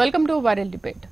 Welcome to viral debate.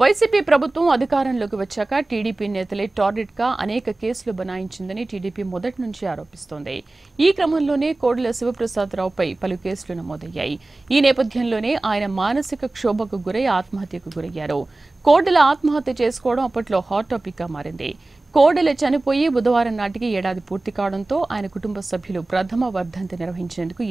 YCP ప్రభుత్వం అధికారంలోకి వచ్చాక టీడీపీ నేతలే టార్గెట్గా అనేక కేసులు బనాయించిందని టీడీపీ మొదటి నుంచి ఆరోపిస్తోంది. ఈ క్రమంలోనే కోడెల శివప్రసాదరావుపై పలు కేసులు నమోదయ్యాయి. ఈ నేపథ్యంలోనే ఆయన మానసిక క్షోభకు గురై ఆత్మహత్యకు గురయ్యారు. కోడెల ఆత్మహత్య చేసుకోవడం అప్పట్లో హాట్ టాపిక్గా మారింది. కోడెల చనిపోయి బుధవారం నాటికి ఏడాది పూర్తి కావడంతో ఆయన కుటుంబ సభ్యులు ప్రథమ వర్ధంతి నిర్వహించేందుకు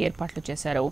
ఏర్పాట్లు చేశారు.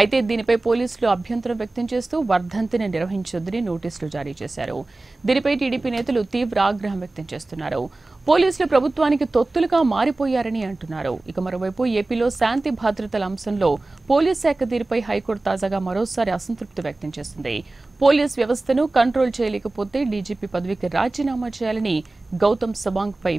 అయితే దీనిపై పోలీసులు అభ్యంతరం వ్యక్తం చేస్తూ వర్ధంతిని నిర్వహించొద్దని నోటీసులు జారీ చేశారు. దీనిపై టీడీపీ నేతలు తీవ్ర ఆగ్రహం వ్యక్తం చేస్తున్నారు. పోలీసులు ప్రభుత్వానికి తొత్తులుగా మారిపోయారని అంటున్నారు. ఇక మరోవైపు ఏపీలో శాంతి భద్రతల అంశంలో పోలీస్ శాఖ తీరుపై హైకోర్టు తాజాగా మరోసారి అసంతృప్తి వ్యక్తం చేసింది. పోలీస్ వ్యవస్థను కంట్రోల్ చేయలేకపోతే డీజీపీ పదవికి రాజీనామా చేయాలని గౌతమ్ సవాంగ్ పై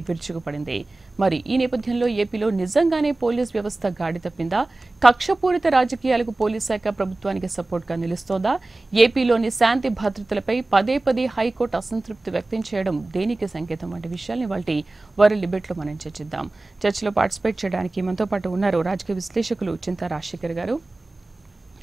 విరుచుకుపడింది. మరి ఈ నేపథ్యంలో ఏపీలో నిజంగానే పోలీస్ వ్యవస్థ గాడి తప్పిందా? కక్షపూరిత రాజకీయాలకు పోలీస్ శాఖ ప్రభుత్వానికి సపోర్ట్గా నిలుస్తోందా? ఏపీలోని శాంతి భద్రతలపై పదే పదే హైకోర్టు అసంతృప్తి వ్యక్తం చేయడం దేనికి సంకేతం వంటి విషయాల్ని వాటి వారి లిబెట్లో మనం చర్చిద్దాం. చర్చలో పార్టిసిపేట్ చేయడానికి మనతో పాటు ఉన్నారు రాజకీయ విశ్లేషకులు చింతా రాజశేఖర్ గారు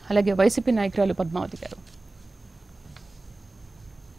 అలాగే వైసీపీ నాయకురాలు పద్మావతి గారు.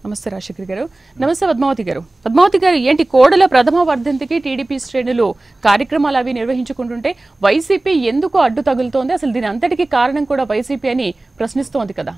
నమస్తే రాజశేఖర్ గారు. నమస్తే పద్మావతి గారు. పద్మావతి గారు ఏంటి కోడల ప్రథమ వర్ధంతికి టీడీపీ శ్రేణులు కార్యక్రమాలు అవి నిర్వహించుకుంటుంటే వైసీపీ ఎందుకు అడ్డు తగులుతోంది? అసలు దీని అంతటికి కారణం కూడా వైసీపీ అని ప్రశ్నిస్తోంది కదా.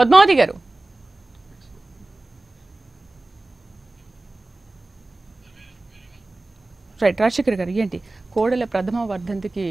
పద్మావతి గారు రైట్ రాజశేఖర్ గారు ఏంటి? కోడల ప్రథమ వర్ధంతికి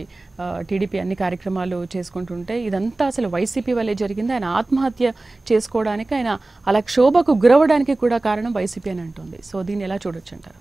టీడీపీ అన్ని కార్యక్రమాలు చేసుకుంటుంటే ఇదంతా అసలు వైసీపీ వల్లే జరిగింది. ఆయన ఆత్మహత్య చేసుకోవడానికి ఆయన అలా క్షోభకు గురవడానికి కూడా కారణం వైసీపీ అని అంటుంది. సో దీన్ని ఎలా చూడొచ్చు అంటారు?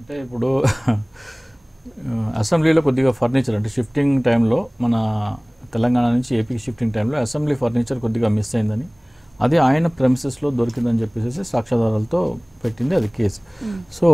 అంటే ఇప్పుడు అసెంబ్లీలో కొద్దిగా ఫర్నిచర్ అంటే షిఫ్టింగ్ టైంలో మన తెలంగాణ నుంచి ఏపీకి షిఫ్టింగ్ టైంలో అసెంబ్లీ ఫర్నిచర్ కొద్దిగా మిస్ అయిందని అది ఆయన ప్రెమిసెస్లో దొరికిందని చెప్పేసి సాక్ష్యాధారాలతో పెట్టింది అది కేసు. సో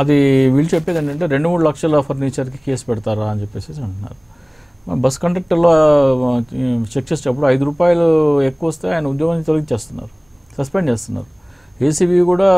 అది వీళ్ళు చెప్పేది ఏంటంటే రెండు మూడు లక్షల ఫర్నిచర్కి కేసు పెడతారా అని చెప్పేసి అంటున్నారు. బస్ కండక్టర్లో చెక్ చేసేటప్పుడు ఐదు రూపాయలు ఎక్కువ వస్తే ఆయన ఉద్యోగాన్ని తొలగించేస్తున్నారు. సస్పెండ్ చేస్తున్నారు. ఏసీబీ కూడా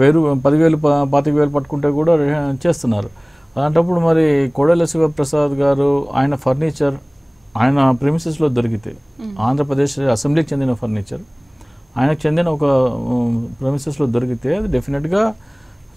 వేరు పదివేలు పాతిక వేలు పట్టుకుంటే కూడా చేస్తున్నారు. అలాంటప్పుడు మరి కోడెల శివప్రసాద్ గారు ఆయన ఫర్నిచర్ ఆయన ప్రిమిసెస్లో దొరికితే ఆంధ్రప్రదేశ్ అసెంబ్లీకి చెందిన ఫర్నిచర్ ఆయనకు చెందిన ఒక ప్రిమిసెస్లో దొరికితే అది డెఫినెట్గా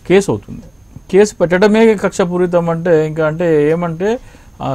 కేసు అవుతుంది. కేసు పెట్టడమే కక్షపూరితం అంటే ఇంకా అంటే ఏమంటే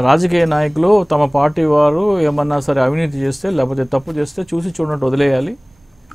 రాజకీయ నాయకులు తమ పార్టీ వారు ఏమన్నా సరే అవినీతి చేస్తే లేకపోతే తప్పు చేస్తే చూసి చూడనట్టు వదిలేయాలి.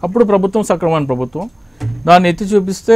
అప్పుడు ప్రభుత్వం సక్రమమైన ప్రభుత్వం. దాన్ని ఎత్తి చూపిస్తే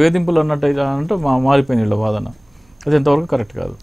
వేధింపులు అన్నట్టు అయితే అంటే మా మారిపోయింది వీళ్ళ వాదన. అది ఎంతవరకు కరెక్ట్ కాదు.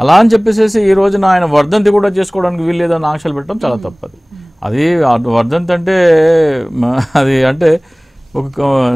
అలా అని చెప్పేసి ఈ రోజున ఆయన వర్ధంతి కూడా చేసుకోవడానికి వీల్లేదని ఆంక్షలు పెట్టడం చాలా తప్పది. అది వర్ధంతి అంటే అది అంటే ఒక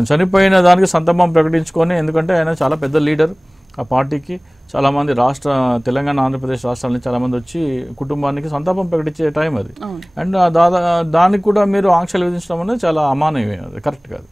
చనిపోయిన దానికి సంతమం ప్రకటించుకొని ఎందుకంటే ఆయన చాలా పెద్ద లీడర్. ఆ పార్టీకి చాలామంది రాష్ట్ర తెలంగాణ ఆంధ్రప్రదేశ్ రాష్ట్రాల నుంచి చాలామంది వచ్చి కుటుంబానికి సంతాపం ప్రకటించే టైం అది. అండ్ దాదా దానికి కూడా మీరు ఆంక్షలు విధించడం అనేది చాలా అమానవీయం అది కరెక్ట్ కాదు.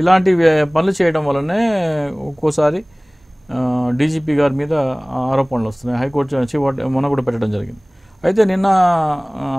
ఇలాంటి పనులు చేయడం వల్లనే ఒక్కోసారి డీజీపీ గారి మీద ఆరోపణలు వస్తున్నాయి. హైకోర్టు చీఫ్ మొన్న కూడా పెట్టడం జరిగింది. అయితే నిన్న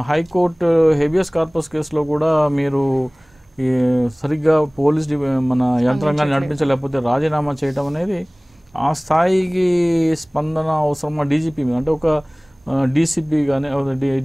హైకోర్టు హెబియస్ కార్పస్ కేసులో కూడా మీరు ఈ సరిగ్గా పోలీస్ మన యంత్రాంగాన్ని నడిపించలేకపోతే రాజీనామా చేయడం అనేది ఆ స్థాయికి స్పందన అవసరమా డీజీపీ మీద? అంటే ఒక డీసీపీ కానీ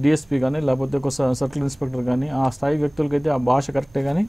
డిఎస్పీ కానీ లేకపోతే ఒక సర్కిల్ ఇన్స్పెక్టర్ కానీ ఆ స్థాయి వ్యక్తులకైతే ఆ భాష కరెక్టే కానీ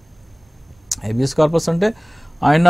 హెబియస్ కార్పస్ అంటే ఆయన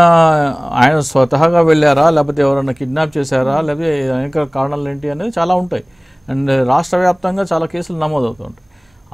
ఆయన స్వతహాగా వెళ్ళారా? లేకపోతే ఎవరైనా కిడ్నాప్ చేశారా? లేకపోతే అనేక కారణాలు ఏంటి అనేది చాలా ఉంటాయి. అండ్ రాష్ట్ర వ్యాప్తంగా చాలా కేసులు నమోదవుతూ ఉంటాయి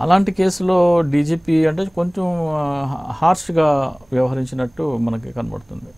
అలాంటి కేసులో డీజీపీ అంటే కొంచెం హార్ష్గా వ్యవహరించినట్టు మనకి కనబడుతుంది.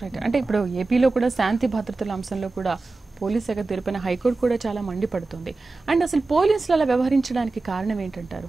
రైట్. అంటే ఇప్పుడు ఏపీలో కూడా శాంతి భద్రతల అంశంలో కూడా పోలీస్ శాఖ తీరుపైన హైకోర్టు కూడా చాలా మండిపడుతుంది అండ్ అసలు పోలీసులు అలా వ్యవహరించడానికి కారణం ఏంటంటారు?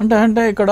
అంటే అంటే ఇక్కడ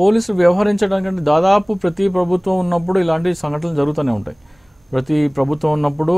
పోలీసులు వ్యవహరించడానికి దాదాపు ప్రతి ప్రభుత్వం ఉన్నప్పుడు ఇలాంటి సంఘటనలు జరుగుతూనే ఉంటాయి. ప్రతి ప్రభుత్వం ఉన్నప్పుడు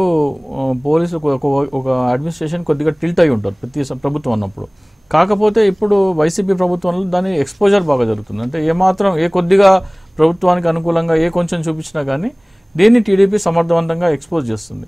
పోలీసులు ఒక ఒక అడ్మినిస్ట్రేషన్ కొద్దిగా టిల్ట్ అయి ఉంటారు ప్రతి స- ప్రభుత్వం ఉన్నప్పుడు. కాకపోతే ఇప్పుడు వైసీపీ ప్రభుత్వంలో దాని ఎక్స్పోజర్ బాగా జరుగుతుంది. అంటే ఏమాత్రం ఏ కొద్దిగా ప్రభుత్వానికి అనుకూలంగా ఏ కొంచెం చూపించినా కానీ దీన్ని టీడీపీ సమర్థవంతంగా ఎక్స్పోజ్ చేస్తుంది.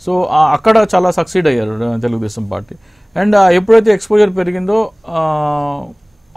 సో అక్కడ చాలా సక్సీడ్ అయ్యారు తెలుగుదేశం పార్టీ. అండ్ ఆ, ఎప్పుడైతే ఎక్స్పోజర్ పెరిగిందో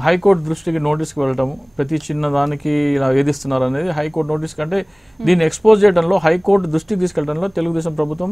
హైకోర్టు దృష్టికి నోటీస్కి వెళ్ళటము ప్రతి చిన్న దానికి ఇలా వేధిస్తున్నారు అనేది హైకోర్టు నోటీస్ కంటే దీన్ని ఎక్స్పోజ్ చేయడంలో హైకోర్టు దృష్టికి తీసుకెళ్ళడంలో తెలుగుదేశం ప్రభుత్వం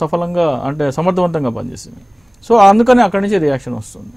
సఫలంగా అంటే సమర్థవంతంగా పనిచేసింది. సో అందుకని అక్కడి నుంచి రియాక్షన్ వస్తుంది.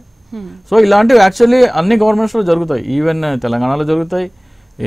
సో ఇలాంటివి యాక్చువల్లీ అన్ని గవర్నమెంట్స్లో జరుగుతాయి. ఈవెన్ తెలంగాణలో జరుగుతాయి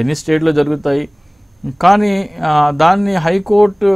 ఎన్ని స్టేట్లో జరుగుతాయి. కానీ దాన్ని హైకోర్టు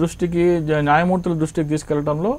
దృష్టికి న్యాయమూర్తుల దృష్టికి తీసుకెళ్ళడంలో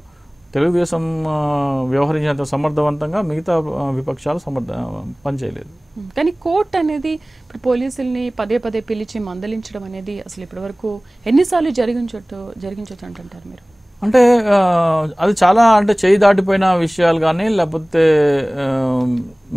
తెలుగుదేశం వ్యవహరించినంత సమర్థవంతంగా మిగతా విపక్షాలు సమర్థ పనిచేయలేదు. కానీ కోర్ట్ అనేది ఇప్పుడు పోలీసుల్ని పదే పదే పిలిచి మందలించడం అనేది అసలు ఇప్పటివరకు ఎన్నిసార్లు జరిగించొట్టు జరిగించవచ్చు అంటుంటారు మీరు? అంటే అది చాలా అంటే చేయి దాటిపోయిన విషయాలు కానీ లేకపోతే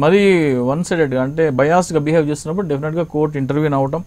మరీ వన్ సైడెడ్గా అంటే బయాస్గా బిహేవ్ చేస్తున్నప్పుడు డెఫినెట్గా కోర్టు ఇంటర్వ్యూన్ అవ్వటం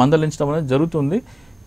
మందలించడం అనేది జరుగుతుంది.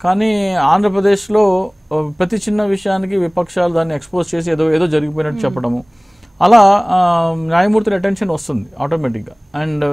కానీ ఆంధ్రప్రదేశ్లో ప్రతి చిన్న విషయానికి విపక్షాలు దాన్ని ఎక్స్పోజ్ చేసి ఏదో ఏదో జరిగిపోయినట్టు చెప్పడము. అలా న్యాయమూర్తుల అటెన్షన్ వస్తుంది ఆటోమేటిక్గా. అండ్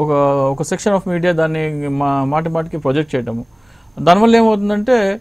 ఒక ఒక సెక్షన్ ఆఫ్ మీడియా దాన్ని మా మాటి మాటికి ప్రొజెక్ట్ చేయటము. దానివల్ల ఏమవుతుందంటే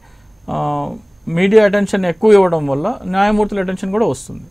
మీడియా అటెన్షన్ ఎక్కువ ఇవ్వడం వల్ల న్యాయమూర్తుల అటెన్షన్ కూడా వస్తుంది.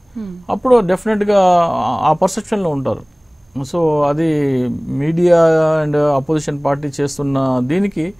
అప్పుడు డెఫినెట్గా ఆ- ఆ పర్సెప్షన్లో ఉంటారు. సో అది మీడియా అండ్ అపోజిషన్ పార్టీ చేస్తున్న దీనికి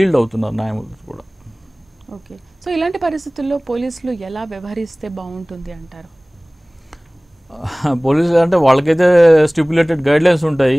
ఈల్డ్ అవుతున్నారు న్యాయమూర్తులు కూడా. ఓకే. సో ఇలాంటి పరిస్థితుల్లో పోలీసులు ఎలా వ్యవహరిస్తే బాగుంటుంది అంటారు? పోలీసులు అంటే వాళ్ళకైతే స్టిపులేటెడ్ గైడ్ లైన్స్ ఉంటాయి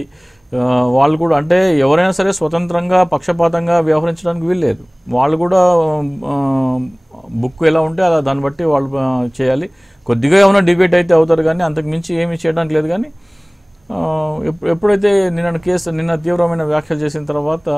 వాళ్ళు కూడా అంటే ఎవరైనా సరే స్వతంత్రంగా పక్షపాతంగా వ్యవహరించడానికి వీల్లేదు. వాళ్ళు కూడా బుక్ ఎలా ఉంటే అలా దాన్ని బట్టి వాళ్ళు చేయాలి. కొద్దిగా ఏమైనా డిబేట్ అయితే అవుతారు కానీ అంతకు మించి ఏమీ చేయడానికి లేదు కానీ ఎప్పుడైతే నిన్న కేసు నిన్న తీవ్రమైన వ్యాఖ్యలు చేసిన తర్వాత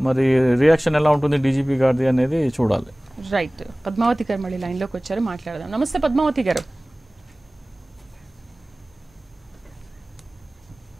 మరి రియాక్షన్ ఎలా ఉంటుంది డీజీపీ గారిది అనేది చూడాలి. రైట్ పద్మావతి గారు మళ్ళీ లైన్లోకి వచ్చారు మాట్లాడదాం. నమస్తే పద్మావతి గారు.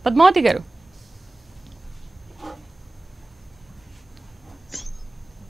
పద్మావతి గారు.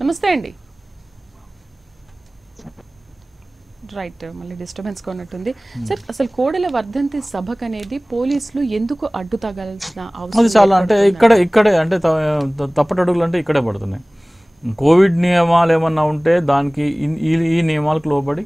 నమస్తే అండి. రైట్ మళ్ళీ డిస్టర్బెన్స్గా ఉన్నట్టుంది. సార్ అసలు కోడల వర్ధంతి సభకు అనేది పోలీసులు ఎందుకు అడ్డు తగాల్సిన అవసరం చాలా అంటే? ఇక్కడే ఇక్కడే అంటే తప్పటడుగులు అంటే ఇక్కడే పడుతున్నాయి. కోవిడ్ నియమాలు ఏమన్నా ఉంటే దానికి ఈ నియమాలకు లోబడి.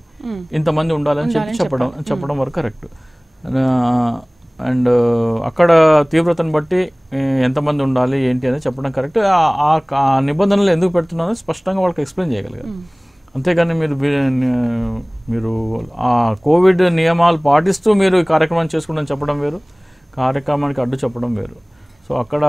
ఇంతమంది ఉండాలని చెప్పి చెప్పడం చెప్పడం. వరకు కరెక్ట్. అండ్ అక్కడ తీవ్రతను బట్టి ఎంతమంది ఉండాలి ఏంటి అనేది చెప్పడం కరెక్ట్. ఆ నిబంధనలు ఎందుకు పెడుతున్నారో స్పష్టంగా వాళ్ళకి ఎక్స్ప్లెయిన్ చేయగలిగారు. అంతేగాని మీరు మీరు ఆ కోవిడ్ నియమాలు పాటిస్తూ మీరు ఈ కార్యక్రమం చేసుకుంటాం చెప్పడం వేరు. కార్యక్రమానికి అడ్డు చెప్పడం వేరు. సో అక్కడ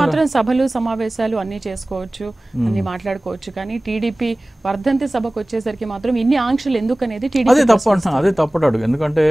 మాత్రం సభలు సమావేశాలు అన్నీ చేసుకోవచ్చు అన్ని మాట్లాడుకోవచ్చు. కానీ టీడీపీ వర్ధంతి సభకు వచ్చేసరికి మాత్రం ఇన్ని ఆంక్షలు ఎందుకు అనేది అదే టీడీపీ తప్పు అంటున్నా అదే తప్పటి అడుగు. ఎందుకంటే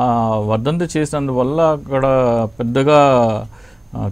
ఆ వర్ధంతి చేసినందువల్ల అక్కడ పెద్దగా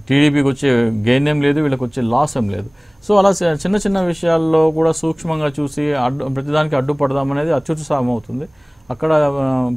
టీడీపీకి వచ్చే గెయిన్ ఏం లేదు వీళ్ళకి వచ్చే లాస్ ఏం లేదు. సో అలా చిన్న చిన్న విషయాల్లో కూడా సూక్ష్మంగా చూసి అడ్డు ప్రతిదానికి అడ్డుపడదామనేది అత్యుత్సాహం అవుతుంది అక్కడ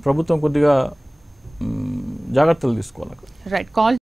ప్రభుత్వం కొద్దిగా జాగ్రత్తలు తీసుకోవాలి రైట్ కాల్